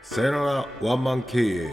さよならワンマン経営。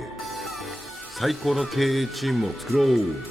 最高の経営チームを作ろう。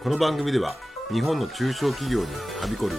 この番組では日本の中小企業にはびこる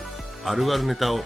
あるあるネタを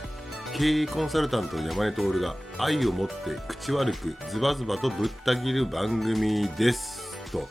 経営コンサルタントの山根徹が愛を持って口悪くズバズバとぶった切る番組です。と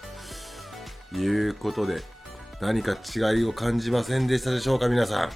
いうことで何か違いを感じませんでしたでしょうか皆さん。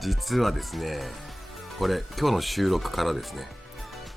実はですねこれ今日の収録からですね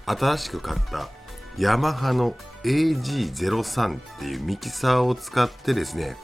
新しく買ったヤマハの AG03 っていうミキサーを使ってですね、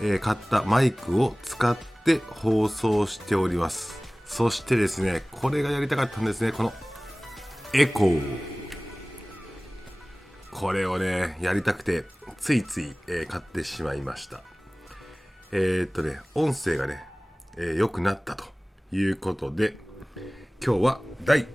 えー買ったマイクを使って放送しております。そしてですねこれがやりたかったんですねこのエコー。これをねやりたくてついつい、えー買ってしまいました。えーっとね音声がね良、えーくなったということで今日は第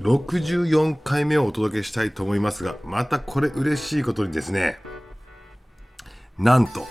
64回目をお届けしたいと思いますがまたこれ嬉しいことにですねなんと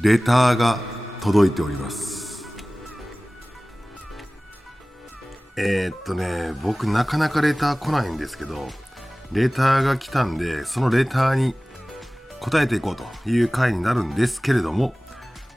レターが届いております。えー、っとね僕なかなかレター来ないんですけどレターが来たんでそのレターに答えていこうという回になるんですけれども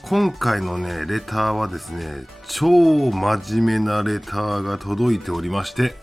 今回のねレターはですね超真面目なレターが届いておりまして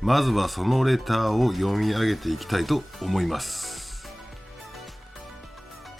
まずはそのレターを読み上げていきたいと思います。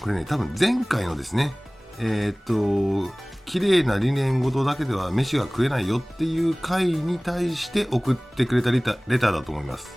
これね多分前回のですねえーっと綺麗な理念ごとだけでは飯が食えないよっていう回に対して送ってくれたレタレターだと思います。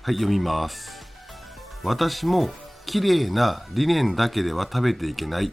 はい読みます。私も綺麗な理念だけでは食べていけない。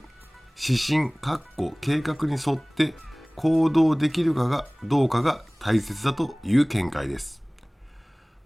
指針かっこ計画に沿って行動できるかがどうかが大切だという見解です。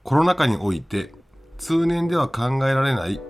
コロナ禍において通年では考えられない、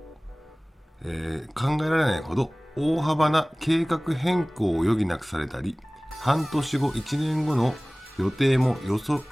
えー考えられないほど大幅な計画変更を余儀なくされたり半年後1年後の予定も予想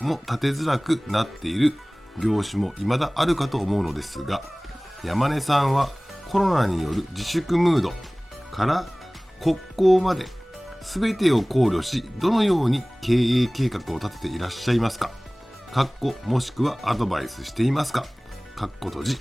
も立てづらくなっている業種も未だあるかと思うのですが山根さんはコロナによる自粛ムードから国交まで全てを考慮しどのように経営計画を立てていらっしゃいますか？かっこもしくはアドバイスしていますか？かっこ閉じ。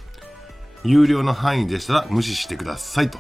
有料の範囲でしたら無視してくださいと。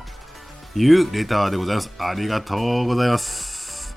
いうレターでございます。ありがとうございます。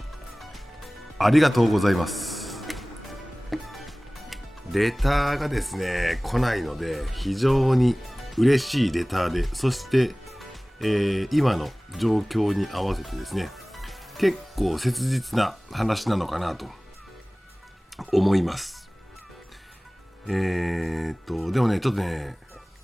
ありがとうございます。レターがですね来ないので非常に嬉しいレターでそして、えー今の状況に合わせてですね結構切実な話なのかなと思います。えー、っとでもねちょっとね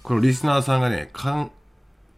このリスナーさんがねかん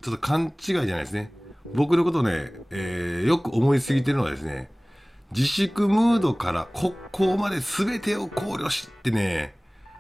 ちょっと勘違いじゃないですね。僕のことね、えーよく思いすぎてるのはですね自粛ムードから国交まで全てを考慮してね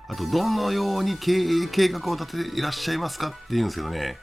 あとどのように経営計画を立てていらっしゃいますかって言うんですけどね。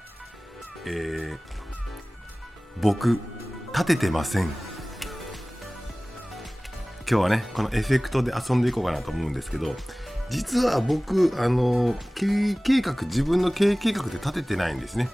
えー僕立ててません。今日はねこのエフェクトで遊んでいこうかなと思うんですけど実は僕あの経営計画自分の経営計画で立ててないんですね。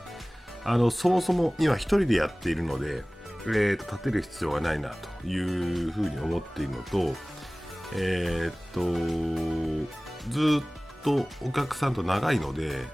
あのそもそも今一人でやっているので、えーと立てる必要がないなというふうに思っているのとえーっとずっとお客さんと長いので、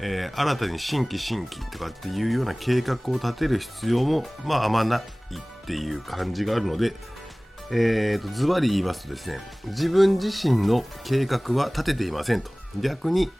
えー新たに新規新規とかっていうような計画を立てる必要もまああまないっていう感じがあるのでえーとズバリ言いますとですね自分自身の計画は立てていませんと。逆に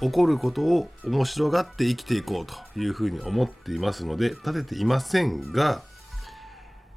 起こることを面白がって生きていこうというふうに思っていますので立てていませんが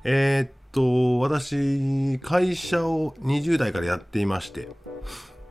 えーっと私会社を20代からやっていまして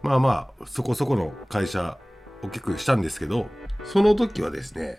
まあまあそこそこの会社大きくしたんですけどその時はですね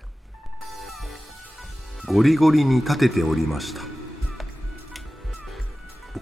ゴリゴリに立てておりました。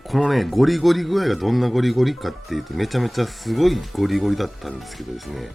このねゴリゴリ具合がどんなゴリゴリかっていうとめちゃめちゃすごいゴリゴリだったんですけどですね。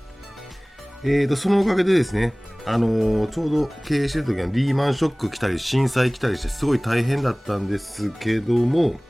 えーとそのおかげでですねあのーちょうど経営してる時はリーマンショック来たり震災来たりしてすごい大変だったんですけども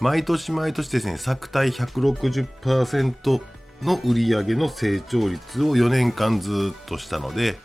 毎年毎年ですね作体160%の売り上げの成長率を4年間ずっとしたので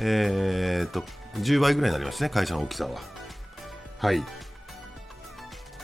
えー、っと10倍ぐらいになりましたね会社の大きさは。はい。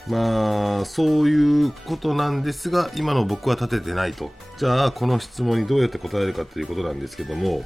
まあそういうことなんですが今の僕は立ててないと。じゃあこの質問にどうやって答えるかということなんですけども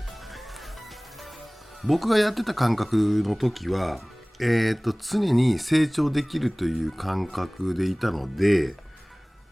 僕がやってた感覚の時はえーと、常に成長できるという感覚でいたので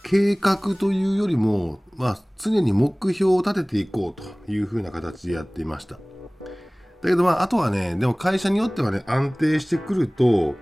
計画というよりも、まあ、常に目標を立てていこうというふうな形でやっていました。だけどまああとはねでも会社によってはね安定してくると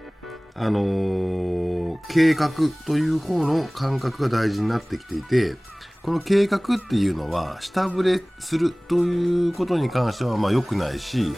あのー、計画という方の感覚が大事になってきていてこの計画っていうのは下振れするということに関してはまあ良くないし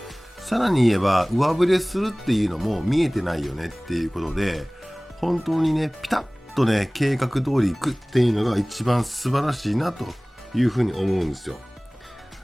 さらに言えば上振れするっていうのも見えてないよねっていうことで本当にねピタッとね計画通り行くっていうのが一番素晴らしいなというふうに思うんですよ。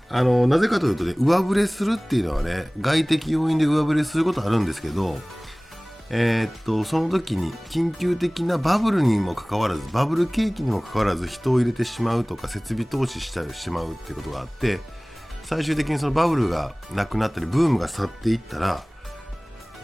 あのなぜかというとね上振れするっていうのはね外的要因で上振れすることあるんですけどえー、っとその時に緊急的なバブルにもかかわらずバブル景気にもかかわらず人を入れてしまうとか設備投資してしまうってことがあって最終的にそのバブルがなくなったりブームが去っていったら、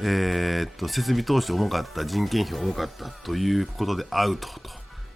えー、っと設備投資重かった人件費重かったということでアウトと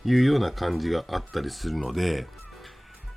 いうような感じがあったりするので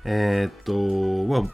えー、っとまあ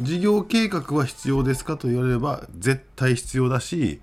事業計画は必要ですかと言われれば絶対必要だし、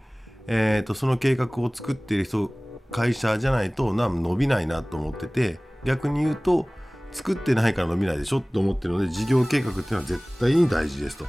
えー、とその計画を作っている人会社じゃないと伸びないなと思ってて逆に言うと作ってないから伸びないでしょって思ってるので事業計画っていうのは絶対に大事ですと。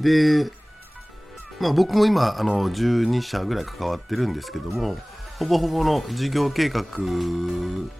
で、まあ、僕も今あの12社ぐらい関わってるんですけどもほぼほぼの事業計画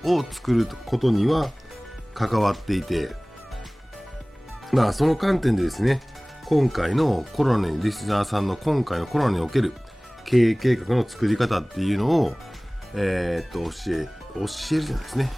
を作ることには関わっていてまあその観点でですね今回のコロナにリスナーさんの今回のコロナにおける経営計画の作り方っていうのをえー、っと教え教えるじゃないですね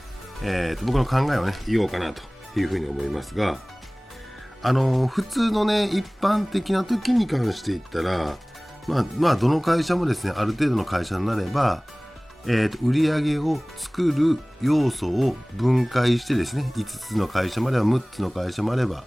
えーと、僕の考えをね言おうかなというふうに思いますがあのー、普通のね一般的な時に関して言ったらまあ、まあ、どの会社もですねある程度の会社になれば、えーと、売上を作る要素を分解してですね5つの会社もあれば6つの会社もあれば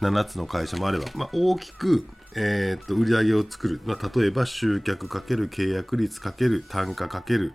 7つの会社もあれば、まあ、大きく、えーと、売上を作る、まあ、例えば集客かける契約率かける単価かける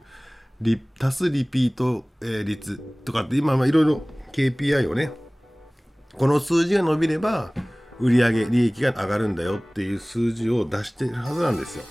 リ足すリピート、え率とかって今いろいろ KPI をねこの数字が伸びれば売上利益が上がるんだよっていう数字を出してるはずなんですよ。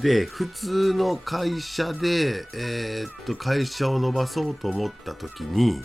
で普通の会社で、えー、っと会社を伸ばそうと思った時に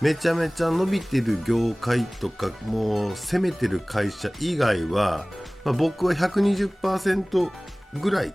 めちゃめちゃ伸びてる業界とかもう攻めてる会社以外は、まあ、僕は120%ぐらい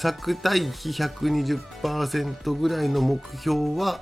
作対比120%ぐらいの目標は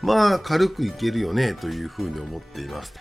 まあ軽くいけるよねというふうに思っています。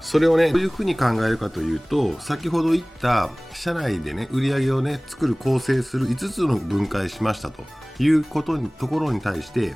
それをねどういうふうに考えるかというと先ほど言った社内でね売り上げをね作る構成する5つの分解しましたということにところに対して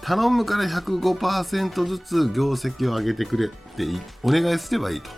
頼むから105%ずつ業績を上げてくれってお願いすればいいと。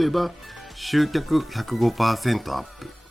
例えば集客105%アップ。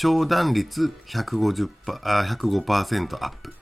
商談率150あ105%アップ。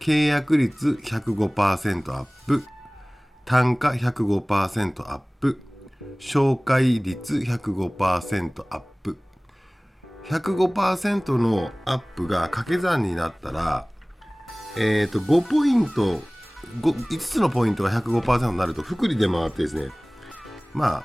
契約率105%アップ。単価105%アップ。紹介率105%アップ。105%のアップが掛け算になったらえっ、ー、と5ポイント 5, 5つのポイントが105%になると福利で回ってですねまあ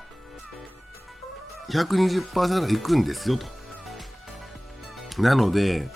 120%がいくんですよと。なので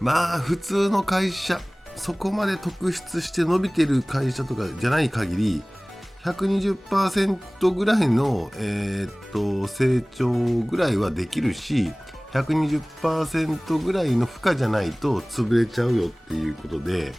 まあ普通の会社そこまで特筆して伸びてる会社とかじゃない限り120%ぐらいの、えー、っと成長ぐらいはできるし120%ぐらいの負荷じゃないと潰れちゃうよっていうことで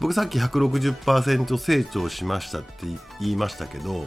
僕さっき160%成長しましたって言いましたけど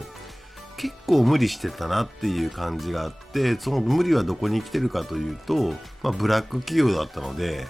結構無理してたなっていう感じがあってその無理はどこに来てるかというと、まあ、ブラック企業だったので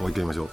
もう一回言いましょう。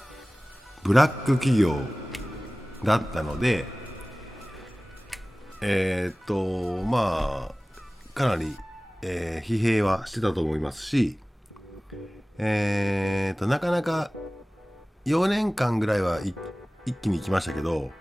ブラック企業だったのでえー、っとまあかなり、えー、疲弊はしてたと思いますしえー、っとなかなか4年間ぐらいは一気に行きましたけど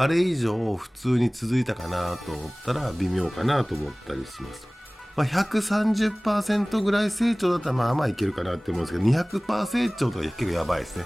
あれ以上普通に続いたかなと思ったら微妙かなと思ったりしますまあ、130%ぐらい成長だったらまあまあいけるかなって思うんですけど200%成長とか結構やばいですね。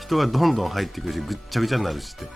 人がどんどん入ってくるしぐっちゃぐちゃになるしって。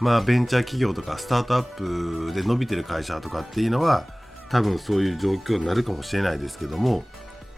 まあベンチャー企業とかスタートアップで伸びてる会社とかっていうのは多分そういう状況になるかもしれないですけども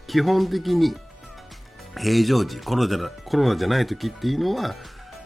基本的に平常時コロナコロナじゃない時っていうのは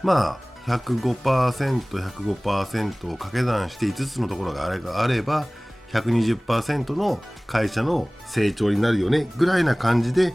まあ 105%105% を掛け算して5つのところがあれがあれば120%の会社の成長になるよねぐらいな感じで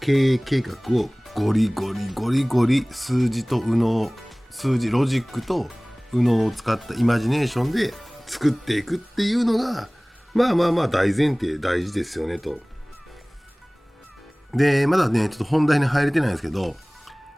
経営計画をゴリゴリゴリゴリ数字と右脳数字ロジックと右脳を使ったイマジネーションで作っていくっていうのがまあまあまあ大前提大事ですよねと。でまだねちょっと本題に入れてないんですけど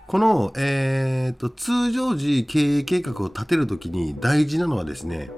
この、えーと、通常時経営計画を立てるときに大事なのはですね、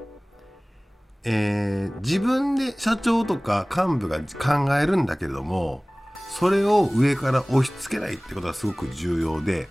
えー、自分で社長とか幹部が考えるんだけれどもそれを上から押し付けないってことがすごく重要で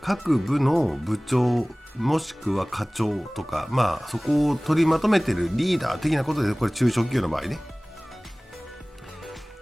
各部の部長もしくは課長とかまあそこを取りまとめてるリーダー的なことでこれ中小企業の場合ね。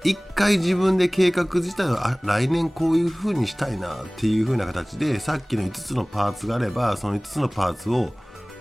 一回自分で計画自体をあ来年こういう風にしたいなっていう風な形でさっきの5つのパーツがあればその5つのパーツを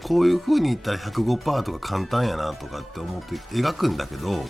こういう風に言ったら105%とか簡単やなとかって思って描くんだけど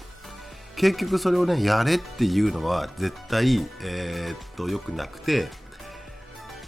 結局それをねやれっていうのは絶対えー、っと良くなくて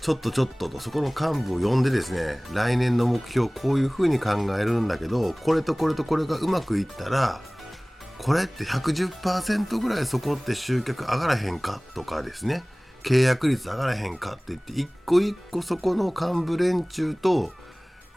ちょっとちょっととそこの幹部を呼んでですね来年の目標こういう風に考えるんだけどこれとこれとこれがうまくいったらこれって110%ぐらいそこって集客上がらへんかとかですね。契約率上がらへんかって言って一個一個そこの幹部連中と、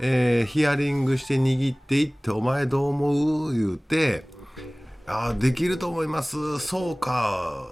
えー、ヒアリングして握っていって「お前どう思う?」言うて「ああできると思います。そうか。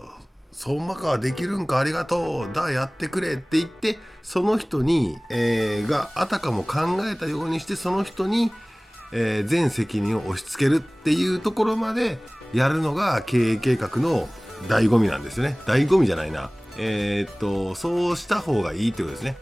そんまか。できるんか。ありがとう。だやってくれ」って言ってその人に、えー、があたかも考えたようにしてその人に「えー、全責任を押し付けるっていうところまでやるのが経営計画の醍醐味なんですね。醍醐味じゃないな。えー、っとそうした方がいいってことですね。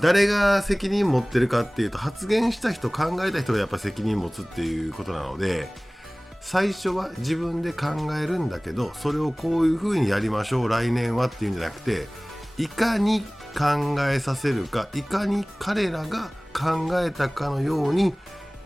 誰が責任持ってるかっていうと発言した人考えた人がやっぱ責任持つっていうことなので最初は自分で考えるんだけどそれをこういうふうにやりましょう来年はっていうんじゃなくていかに考えさせるかいかに彼らが考えたかのように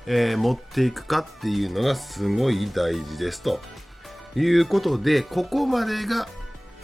えー、持っていくかっていうのがすごい大事ですということでここまでが、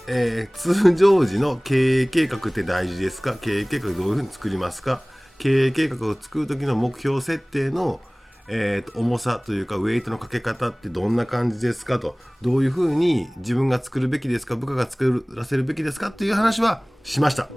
えー、通常時の経営計画って大事ですか？経営計画どういうふうに作りますか？経営計画を作る時の目標設定の、えーと、重さというかウェイトのかけ方ってどんな感じですかと？どういうふうに自分が作るべきですか？部下が作らせるべきですか？っていう話はしました。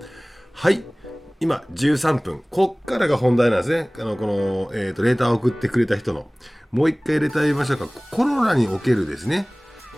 はい。今13分。こっからが本題なんですね。あのこの、えーと、レーターを送ってくれた人の。もう一回レター言いましょうか。コロナにおけるですね。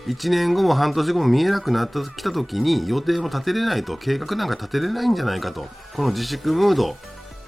1年後も半年後も見えなくなってきた時に予定も立てれないと。計画なんか立てれないんじゃないかと。この自粛ムード。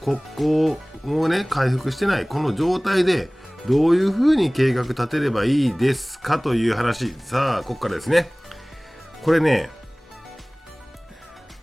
国交もね回復してない。この状態でどういうふうに計画立てればいいですかという話。さあここからですね。これね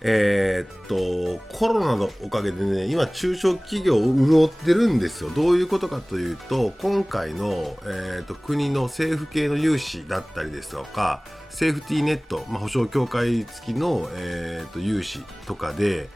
えー、っとコロナのおかげでね今中小企業を潤ってるんですよ。どういうことかというと今回の、えー、っと国の政府系の融資だったりですとかセーフティーネット、まあ、保証協会付きの、えー、っと融資とかで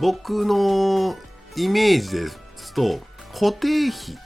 僕のイメージですと固定費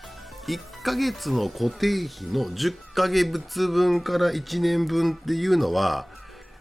1ヶ月の固定費の10ヶ月分から1年分っていうのは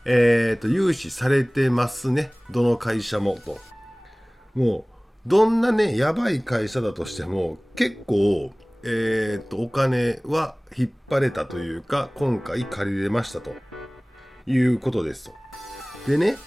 えーと、融資されてますね。どの会社もともうどんなねやばい会社だとしても結構えーと、お金は引っ張れたというか今回借りれましたと。いうことですと。でね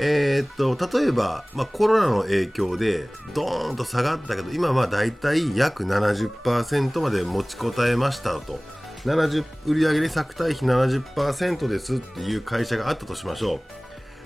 えー、と例えば、まあ、コロナの影響でドーンと下がったけど今はだいたい約70%まで持ちこたえましたと。70売上で作対比70%ですっていう会社があったとしましょう。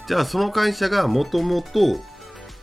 じゃあその会社がもともと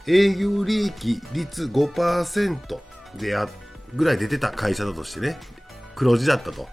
営業利益率5%であぐらい出てた会社だとしてね黒字だったと。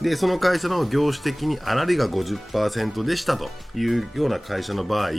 でその会社の業種的に粗利が50%でしたというような会社の場合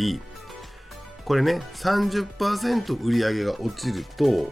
これね30%売上が落ちると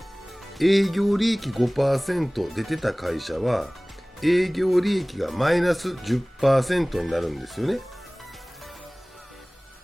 営業利益5%出てた会社は営業利益がマイナス10%になるんですよね。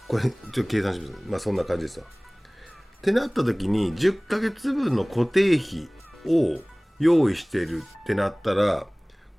これ、ちょっと計算します。まあそんな感じですわ。ってなった時に、10ヶ月分の固定費を用意してるってなったら、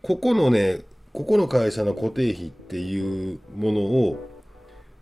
ここのね、ここの会社の固定費っていうものを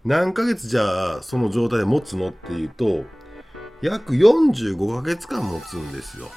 何ヶ月じゃあその状態で持つのっていうと、約45ヶ月間持つんですよ。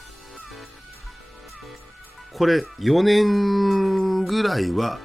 これ4年ぐらいは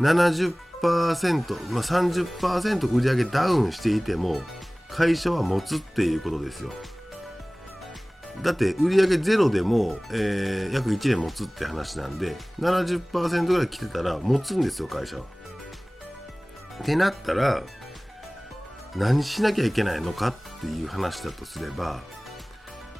70%、まあ、30%売上ダウンしていても会社は持つっていうことですよ。だって売上ゼロでも、えー、約1年持つって話なんで70%ぐらい来てたら持つんですよ会社は。ってなったら何しなきゃいけないのかっていう話だとすれば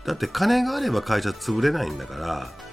だって金があれば会社潰れないんだから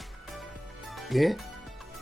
ね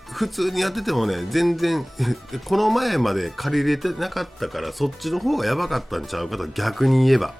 普通にやっててもね全然 この前まで借りれてなかったからそっちの方がやばかったんちゃうかと逆に言えば。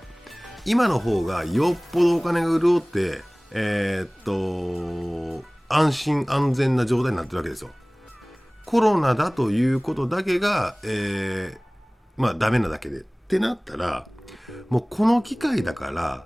今の方がよっぽどお金が潤ってえー、っと安心安全な状態になってるわけですよ。コロナだということだけが、えー、まあダメなだけで。ってなったらもうこの機会だから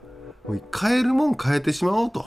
買えるもん変えてしまおうと。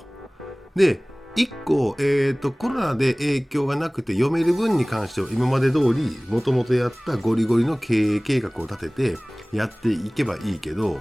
で1個、えーと、コロナで影響がなくて読める分に関しては今まで通りもともとやったゴリゴリの経営計画を立ててやっていけばいいけど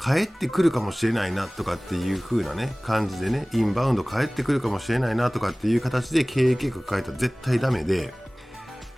帰ってくるかもしれないなとかっていう風なね感じでねインバウンド帰ってくるかもしれないなとかっていう形で経営計画変えたら絶対ダメで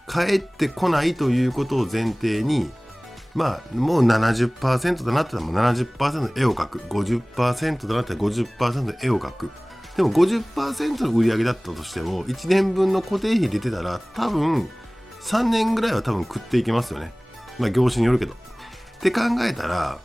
帰ってこないということを前提にまあもう70%となってたらもう70%絵を描く。50%となったら50%絵を描く。でも50%の売り上げだったとしても1年分の固定費出てたら多分3年ぐらいは多分食っていけますよね。まあ業種によるけど。って考えたら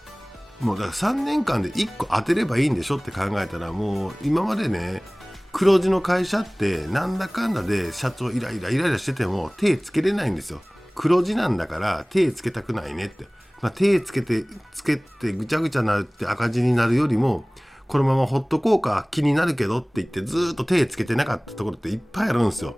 もうだから3年間で1個当てればいいんでしょ？って考えたらもう今までね黒字の会社ってなんだかんだで社長イライライライラしてても手つけれないんですよ。黒字なんだから手つけたくないねって、まあ、手つけてつけてぐちゃぐちゃなるって赤字になるよりもこのままほっとこうか気になるけどって言ってずっと手つけてなかったところっていっぱいあるんですよ。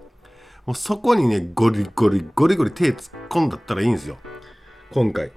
もうそこにねゴリゴリゴリゴリ手突っ込んだったらいいんですよ。今回。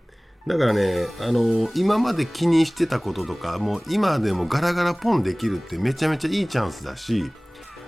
だからね、あのー、今まで気にしてたこととか、もう今でもガラガラポンできるってめちゃめちゃいいチャンスだし、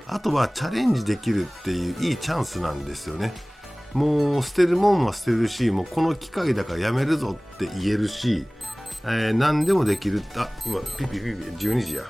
あとはチャレンジできるっていういいチャンスなんですよね。もう捨てるもんは捨てるし、もうこの機会だからやめるぞって言えるし、えー、何でもできる。あ、今、ピピピピ、12時や。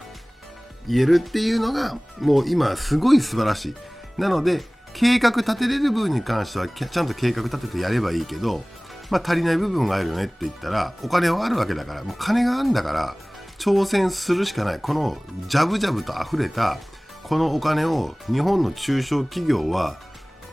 言えるっていうのが、もう今すごい素晴らしい。なので、計画立てれる分に関しては、ちゃんと計画立ててやればいいけど、まあ、足りない部分があるよねって言ったらお金はあるわけだからもう金があるんだから挑戦するしかないこのジャブジャブと溢れたこのお金を日本の中小企業は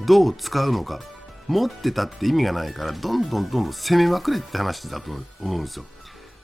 どう使うのか持ってたって意味がないからどんどんどんどん攻めまくれって話だと思うんですよ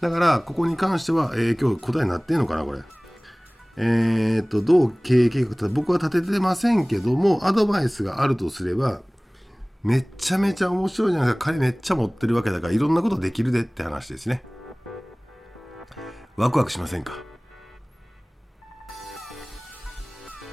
だからここに関しては、えー、今日答えになってんのかなこれえー、っとどう経営計画僕は立ててませんけどもアドバイスがあるとすればめっちゃめちゃ面白いじゃないですか。金めっちゃ持ってるわけだから、いろんなことできるでって話ですね。ワクワクしませんか？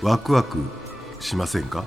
ワクワクしませんか？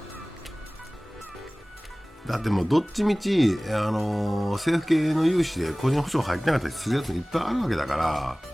だってもうどっちみち、あのー、政府系の融資で個人保証入ってなかったりするやつもいっぱいあるわけだから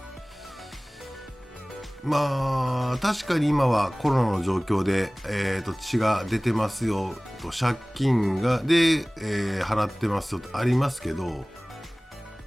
まあ確かに今はコロナの状況で、えー、と血が出てますよと借金がで、えー、払ってますよとありますけど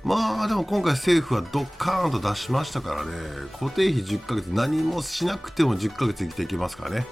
まあでも今回政府はドッカーンと出しましたからね固定費10ヶ月何もしなくても10ヶ月生きていけますからね。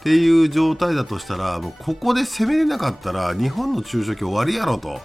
っていう状態だとしたらもうここで攻めれなかったら日本の中小企業終わりやろと。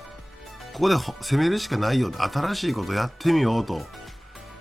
ここで攻めるしかないよ。新しいことやってみようと。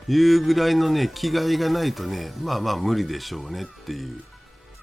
いうぐらいのね気概がないとねまあまあ無理でしょうねっていう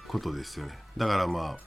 ことですよね。だからまあ、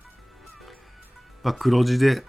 まあ、黒字で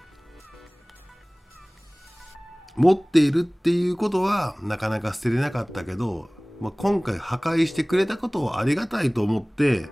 持っているっていうことはなかなか捨てれなかったけど、まあ、今回破壊してくれたことをありがたいと思って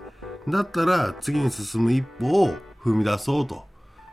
だったら次に進む一歩を踏み出そうと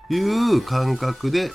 いう感覚で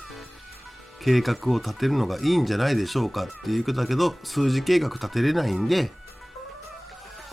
計画を立てるのがいいんじゃないでしょうかっていうことだけど数字計画立てれないんで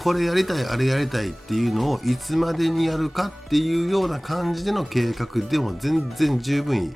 これやりたいあれやりたいっていうのをいつまでにやるかっていうような感じでの計画でも全然十分いい。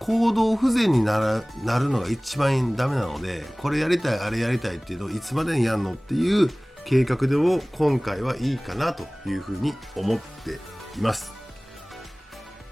行動不全にならなるのが一番ダメなのでこれやりたいあれやりたいっていうのをいつまでにやるのっていう計画でも今回はいいかなというふうに思っています。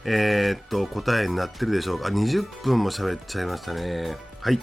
えー、っと答えになってるでしょうか。20分も喋っちゃいましたね。はい。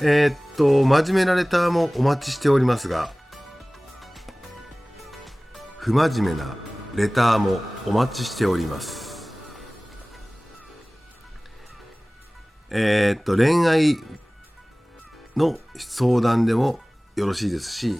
えー、っと真面目なレターもお待ちしておりますが不真面目なレターもお待ちしております。えー、っと恋愛の相談でもよろしいですし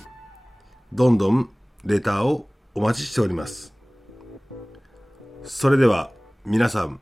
どんどんレターをお待ちしておりますそれでは皆さん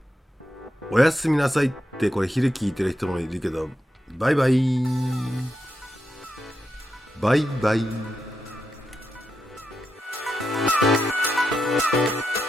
おやすみなさいってこれ昼聞いてる人もいるけどバイバイバイバイ Thank you.